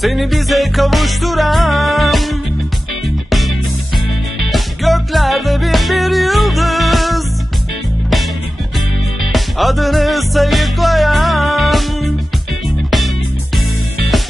Seni bize kavuşturan Göklerde bin bir yıldız Adını sayıklayan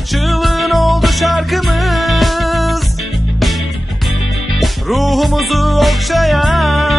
Çığlığın oldu şarkımız Ruhumuzu okşayan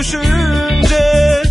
düşünce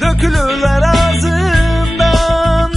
Dökülürler ağzından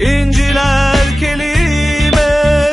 İnciler kelime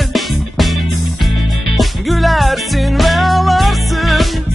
Gülersin ve ağlarsın.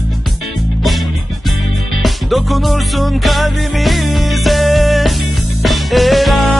Dokunursun kalbimize Elan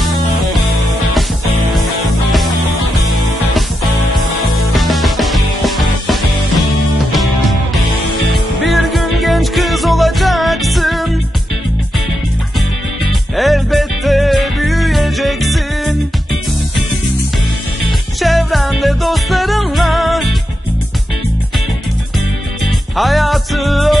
to